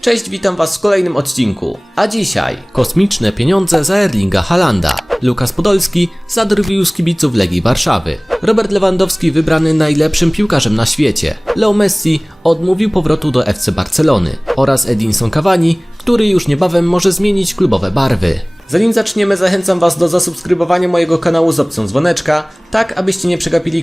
Cześć, witam was w kolejnym odcinku. A dzisiaj kosmiczne pieniądze za Erlinga Halanda. Lukas Podolski zadrwił z kibiców Legii Warszawy. Robert Lewandowski wybrany najlepszym piłkarzem na świecie. Leo Messi odmówił powrotu do FC Barcelony. Oraz Edinson Cavani, który już niebawem może zmienić klubowe barwy. Zanim zaczniemy, zachęcam Was do zasubskrybowania mojego kanału z opcją dzwoneczka, tak abyście nie przegapili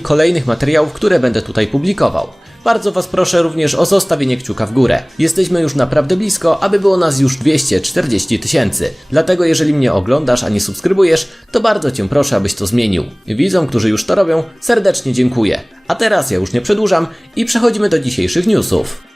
kolejnych materiałów, które będę tutaj publikował. Bardzo Was proszę również o zostawienie kciuka w górę. Jesteśmy już naprawdę blisko, aby było nas już 240 tysięcy. Dlatego jeżeli mnie oglądasz, a nie subskrybujesz, to bardzo Cię proszę, abyś to zmienił. Widzom, którzy już to robią, serdecznie dziękuję. A teraz ja już nie przedłużam i przechodzimy do dzisiejszych newsów.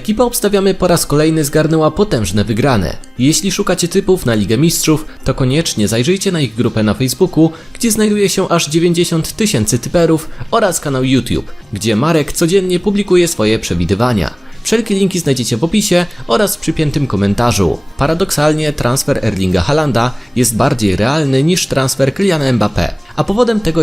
Ekipa obstawiamy po raz kolejny zgarnęła potężne wygrane. Jeśli szukacie typów na Ligę Mistrzów, to koniecznie zajrzyjcie na ich grupę na Facebooku, gdzie znajduje się aż 90 tysięcy typerów oraz kanał YouTube, gdzie Marek codziennie publikuje swoje przewidywania. Wszelkie linki znajdziecie w opisie oraz w przypiętym komentarzu. Paradoksalnie transfer Erlinga Halanda jest bardziej realny niż transfer Kyliana Mbappé, a powodem tego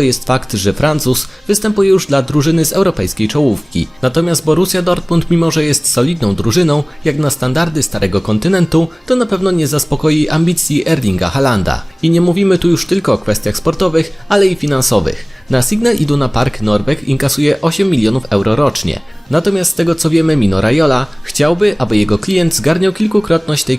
jest fakt, że Francuz występuje już dla drużyny z europejskiej czołówki. Natomiast Borussia Dortmund, mimo że jest solidną drużyną, jak na standardy starego kontynentu, to na pewno nie zaspokoi ambicji Erlinga Halanda. I nie mówimy tu już tylko o kwestiach sportowych, ale i finansowych. Na Signal Iduna Park Norweg inkasuje 8 milionów euro rocznie. Natomiast z tego co wiemy, Mino Raiola chciałby, aby jego klient zgarniał kilkukrotność tej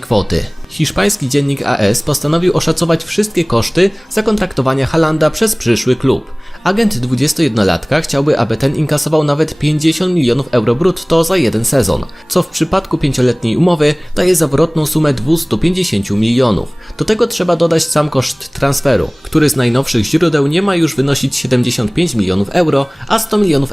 kwoty. Hiszpański dziennik AS postanowił oszacować wszystkie koszty zakontraktowania Halanda przez przyszły klub. Agent 21-latka chciałby, aby ten inkasował nawet 50 milionów euro brutto za jeden sezon, co w przypadku pięcioletniej umowy daje zawrotną sumę 250 milionów. Do tego trzeba dodać sam koszt transferu, który z najnowszych źródeł nie ma już wynosić 75 milionów euro, a 100 milionów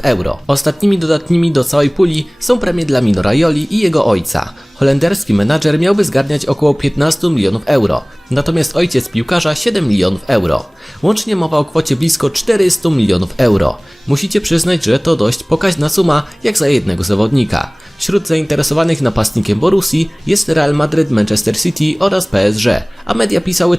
euro. Ostatnimi dodatnimi do całej puli są premie dla Mino Raioli i jego ojca. Holenderski menadżer miałby zgarniać około 15 milionów euro, natomiast ojciec piłkarza 7 milionów euro. Łącznie mowa o kwocie blisko 400 milionów euro. Musicie przyznać, że to dość pokaźna suma jak za jednego zawodnika. Wśród zainteresowanych napastnikiem Borussii jest Real Madrid, Manchester City oraz PSG, a media pisały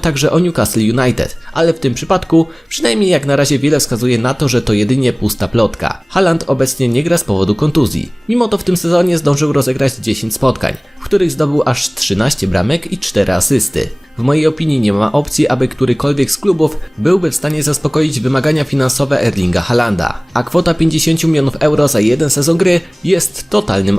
także o Newcastle United, ale w tym przypadku przynajmniej jak na razie wiele wskazuje na to, że to jedynie pusta plotka. Haaland obecnie nie gra z powodu kontuzji. Mimo to w tym sezonie zdążył rozegrać 10 spotkań, w których zdobył aż 13 bramek i 4 asysty. W mojej opinii nie ma opcji, aby którykolwiek z klubów byłby w stanie zaspokoić wymagania finansowe Erlinga Halanda, a kwota 50 milionów euro za jeden sezon gry jest totalnym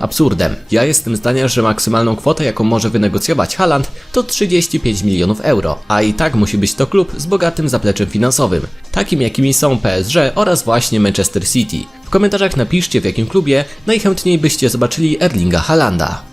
absurdem. Ja jestem zdania, że maksymalną kwotę, jaką może wynegocjować Haland, to 35 milionów euro, a i tak musi być to klub z bogatym zapleczem finansowym, takim jakimi są PSG oraz właśnie Manchester City. W komentarzach napiszcie w jakim klubie najchętniej byście zobaczyli Erlinga Halanda.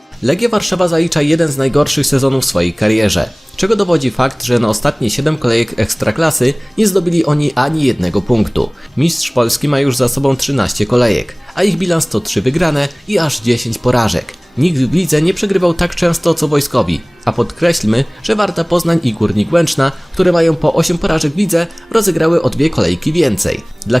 Legia Warszawa zalicza jeden z najgorszych sezonów w swojej karierze, czego dowodzi fakt, że na ostatnie 7 kolejek Ekstraklasy nie zdobyli oni ani jednego punktu. Mistrz Polski ma już za sobą 13 kolejek, a ich bilans to 3 wygrane i aż 10 porażek. Nikt w lidze nie przegrywał tak często co wojskowi, a podkreślmy, że Warta Poznań i Górnik Łęczna, które mają po 8 porażek w lidze, rozegrały o dwie kolejki więcej. Dla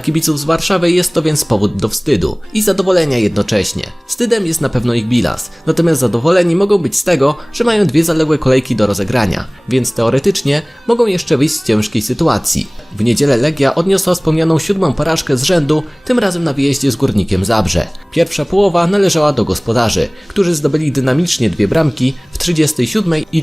kibiców z Warszawy jest to więc powód do wstydu i zadowolenia jednocześnie. Wstydem jest na pewno ich bilans, natomiast zadowoleni mogą być z tego, że mają dwie zaległe kolejki do rozegrania, więc teoretycznie mogą jeszcze wyjść z ciężkiej sytuacji. W niedzielę Legia odniosła wspomnianą siódmą porażkę z rzędu, tym razem na wyjeździe z Górnikiem Zabrze. Pierwsza połowa należała do gospodarzy, którzy zdobyli dynamicznie dwie bramki w 37 i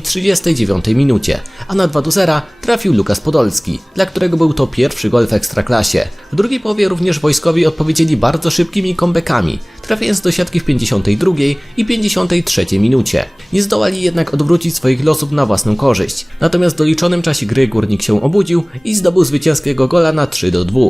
39 minucie, a na 2 do 0 trafił Lukas Podolski, dla którego był to pierwszy gol w Ekstraklasie. W drugiej połowie również wojskowi odpowiedzieli bardzo szybkimi comebackami, trafiając do siatki w 52 i 53 minucie. Nie zdołali jednak odwrócić swoich losów na własną korzyść. Natomiast w doliczonym czasie gry Górnik się obudził i zdobył zwycięskiego gola na 3 do 2.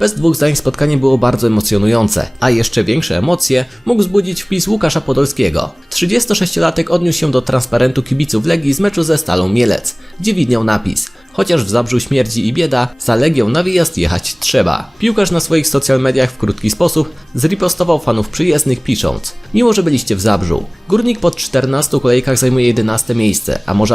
Bez dwóch zdań spotkanie było bardzo emocjonujące, a jeszcze większe emocje mógł zbudzić wpis Łukasza Podolskiego. 36-latek odniósł się do transparentu kibiców Legii z meczu ze Stalą Mielec, gdzie widniał napis Chociaż w Zabrzu śmierdzi i bieda, za Legią na wyjazd jechać trzeba. Piłkarz na swoich social mediach w krótki sposób zripostował fanów przyjezdnych pisząc Miło, że byliście w Zabrzu. Górnik po 14 kolejkach zajmuje 11 miejsce, a może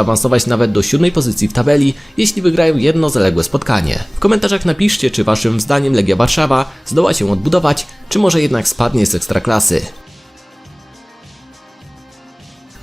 awansować nawet do 7 pozycji w tabeli, jeśli wygrają jedno zaległe spotkanie. W komentarzach napiszcie, czy waszym zdaniem Legia Warszawa zdoła się odbudować, czy może jednak spadnie z ekstraklasy.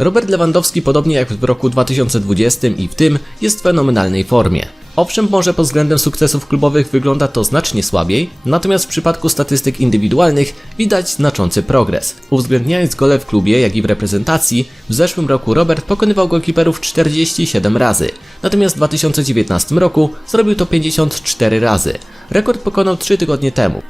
Robert Lewandowski, podobnie jak w roku 2020 i w tym, jest w fenomenalnej formie. Owszem, może pod względem sukcesów klubowych wygląda to znacznie słabiej, natomiast w przypadku statystyk indywidualnych widać znaczący progres. Uwzględniając gole w klubie, jak i w reprezentacji, w zeszłym roku Robert pokonywał golkiperów 47 razy, natomiast w 2019 roku zrobił to 54 razy. Rekord pokonał 3 tygodnie temu,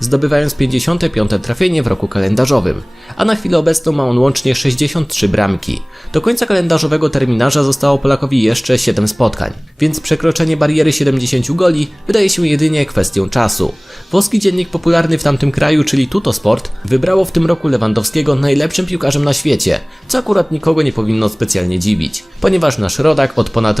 zdobywając 55 trafienie w roku kalendarzowym, a na chwilę obecną ma on łącznie 63 bramki. Do końca kalendarzowego terminarza zostało Polakowi jeszcze 7 spotkań, więc przekroczenie bariery 70 goli wydaje się jedynie kwestią czasu. Włoski dziennik popularny w tamtym kraju, czyli Tutosport, wybrało w tym roku Lewandowskiego najlepszym piłkarzem na świecie, co akurat nikogo nie powinno specjalnie dziwić, ponieważ nasz rodak od ponad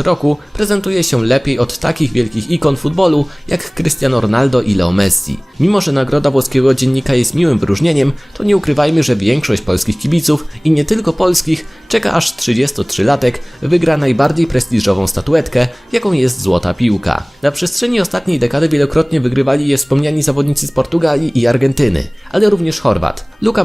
roku prezentuje się lepiej od takich wielkich ikon futbolu jak Cristiano Ronaldo i Leo Messi. Mimo, że nagroda włoskiego dziennika jest miłym wyróżnieniem, to nie ukrywajmy, że większość polskich kibiców i nie tylko polskich czeka aż 33-latek wygra najbardziej prestiżową statuetkę, jaką jest złota piłka. Na przestrzeni ostatniej dekady wielokrotnie wygrywali je wspomniani zawodnicy z Portugalii i Argentyny, ale również Chorwat, Luka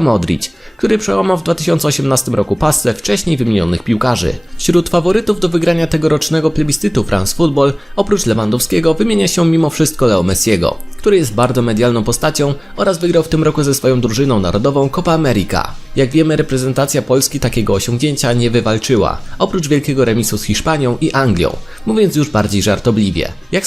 Modric, który przełamał w 2018 roku pasę wcześniej wymienionych piłkarzy. Wśród faworytów do wygrania tegorocznego plebiscytu France Football, oprócz Lewandowskiego, wymienia się mimo wszystko Leo Messiego, który jest bardzo medialną postacią oraz wygrał w tym roku ze swoją drużyną narodową Copa America. Jak wiemy, reprezentacja Polski takiego osiągnięcia nie wywalczyła, oprócz wielkiego remisu z Hiszpanią i Anglią, mówiąc już bardziej żartobliwie. Jak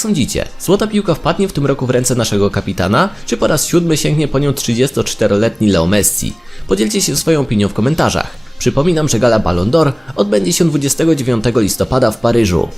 sądzicie, złota piłka wpadnie w tym roku w ręce naszego kapitana, czy po raz siódmy sięgnie po nią 34-letni Leo Messi? Podzielcie się swoją opinią w komentarzach. Przypominam, że gala Ballon d'Or odbędzie się 29 listopada w Paryżu.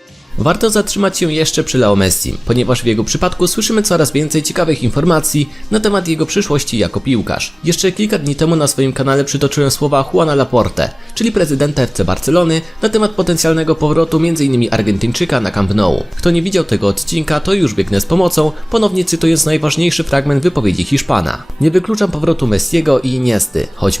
Warto zatrzymać się jeszcze przy Leo Messi, ponieważ w jego przypadku słyszymy coraz więcej ciekawych informacji na temat jego przyszłości jako piłkarz. Jeszcze kilka dni temu na swoim kanale przytoczyłem słowa Juana Laporte, czyli prezydenta FC Barcelony, na temat potencjalnego powrotu m.in. Argentyńczyka na Camp Nou. Kto nie widział tego odcinka, to już biegnę z pomocą, ponownie cytując najważniejszy fragment wypowiedzi Hiszpana. Nie wykluczam powrotu Messiego i Iniesty, choć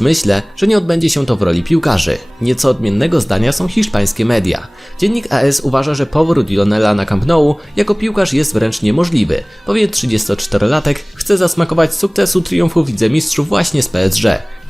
myślę, że nie odbędzie się to w roli piłkarzy. Nieco odmiennego zdania są hiszpańskie media. Dziennik AS uważa, że powrót Lionela na Camp Nou jako piłkarz jest wręcz niemożliwy, bowiem 34-latek chce zasmakować sukcesu triumfu wicemistrzów właśnie z PSG,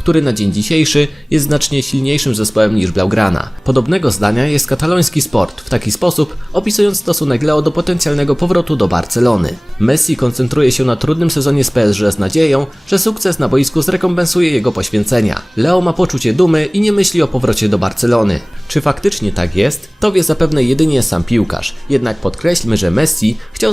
który na dzień dzisiejszy jest znacznie silniejszym zespołem niż Blaugrana. Podobnego zdania jest kataloński sport, w taki sposób opisując stosunek Leo do potencjalnego powrotu do Barcelony. Messi koncentruje się na trudnym sezonie z PSG z nadzieją, że sukces na boisku zrekompensuje jego poświęcenia. Leo ma poczucie dumy i nie myśli o powrocie do Barcelony. Czy faktycznie tak jest? To wie zapewne jedynie sam piłkarz. Jednak podkreślmy, że Messi chciał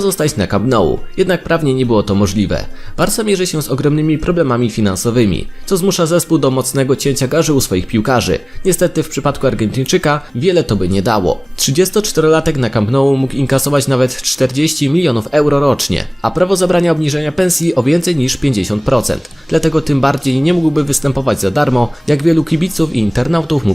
zostać na Camp Nou, jednak prawnie nie było to możliwe. Barca mierzy się z ogromnymi problemami finansowymi, co zmusza zespół do mocnego cięcia garzy u swoich piłkarzy. Niestety w przypadku Argentyńczyka wiele to by nie dało. 34-latek na Camp Nou mógł inkasować nawet 40 milionów euro rocznie, a prawo zabrania obniżenia pensji o więcej niż 50%. Dlatego tym bardziej nie mógłby występować za darmo, jak wielu kibiców i internautów mu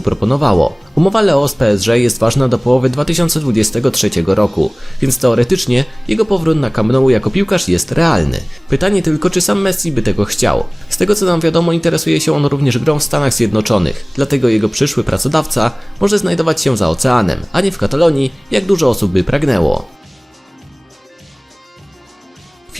proponowało. Umowa Leo z PSG jest ważna do połowy 2023 roku, więc teoretycznie jego powrót na Camp Nou jako piłkarz jest realny. Pytanie tylko, czy sam Messi by tego chciał. Z tego co nam wiadomo, interesuje się on również grą w Stanach Zjednoczonych, dlatego jego przyszły pracodawca może znajdować się za oceanem, a nie w Katalonii, jak dużo osób by pragnęło.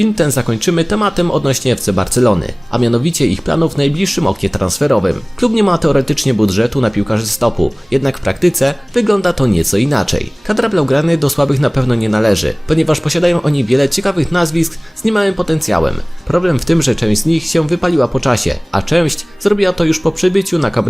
Film ten zakończymy tematem odnośnie FC Barcelony, a mianowicie ich planów w najbliższym oknie transferowym. Klub nie ma teoretycznie budżetu na piłkarzy stopu, jednak w praktyce wygląda to nieco inaczej. Kadra Blaugrany do słabych na pewno nie należy, ponieważ posiadają oni wiele ciekawych nazwisk z niemałym potencjałem. Problem w tym, że część z nich się wypaliła po czasie, a część zrobiła to już po przybyciu na Camp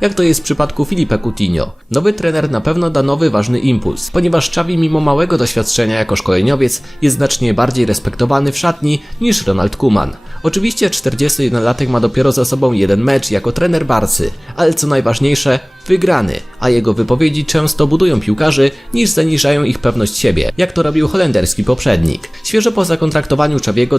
jak to jest w przypadku Filipe Coutinho. Nowy trener na pewno da nowy ważny impuls, ponieważ Xavi mimo małego doświadczenia jako szkoleniowiec jest znacznie bardziej respektowany w szatni niż Ronald Koeman. Oczywiście 41-latek ma dopiero za sobą jeden mecz jako trener Barcy, ale co najważniejsze, wygrany, a jego wypowiedzi często budują piłkarzy niż zaniżają ich pewność siebie, jak to robił holenderski poprzednik. Świeżo po zakontraktowaniu Czawiego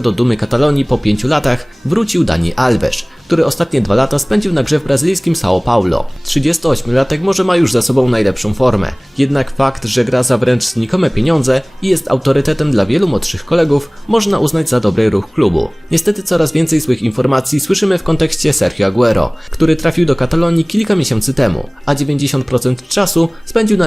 do Dumy Katalonii po pięciu latach wrócił Dani Alves, który ostatnie dwa lata spędził na grze w brazylijskim São Paulo. 38-latek może ma już za sobą najlepszą formę, jednak fakt, że gra za wręcz znikome pieniądze i jest autorytetem dla wielu młodszych kolegów, można uznać za dobry ruch klubu. Niestety coraz więcej złych informacji słyszymy w kontekście Sergio Aguero, który trafił do Katalonii kilka miesięcy temu, a 90% czasu spędził na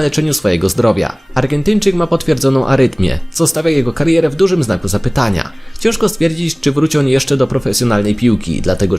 leczeniu swojego zdrowia. Argentyńczyk ma potwierdzoną arytmię, co stawia jego karierę w dużym znaku zapytania. Ciężko stwierdzić, czy wróci on jeszcze do profesjonalnej piłki, dlatego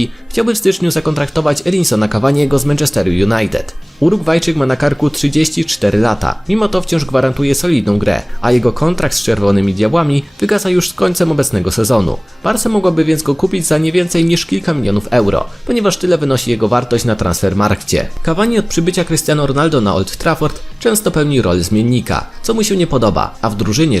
Chciałby w styczniu zakontraktować Edinsona Cavaniego z Manchesteru United. Urugwajczyk ma na karku 34 lata, mimo to wciąż gwarantuje solidną grę, a jego kontrakt z Czerwonymi Diabłami wygasa już z końcem obecnego sezonu. Barca mogłaby więc go kupić za nie więcej niż kilka milionów euro, ponieważ tyle wynosi jego wartość na Transfermarkcie. Cavani od przybycia Cristiano Ronaldo na Old Trafford często pełni rolę zmiennika, co mu się nie podoba, a w drużynie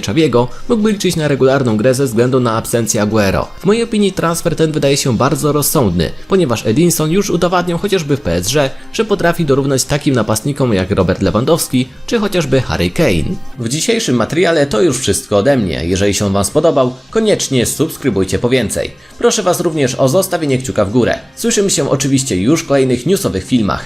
Czawiego mógłby liczyć na regularną grę ze względu na absencję Aguero. W mojej opinii transfer ten wydaje się bardzo rozsądny, ponieważ Edinson już udowadniał chociażby w PSG, że potrafi dorównać takim napastnikom jak Robert Lewandowski czy chociażby Harry Kane. W dzisiejszym materiale to już wszystko ode mnie. Jeżeli się Wam spodobał, koniecznie subskrybujcie po więcej. Proszę Was również o zostawienie kciuka w górę. Słyszymy się oczywiście już w kolejnych newsowych filmach.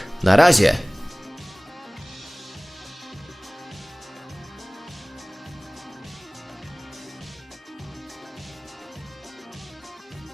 Na razie!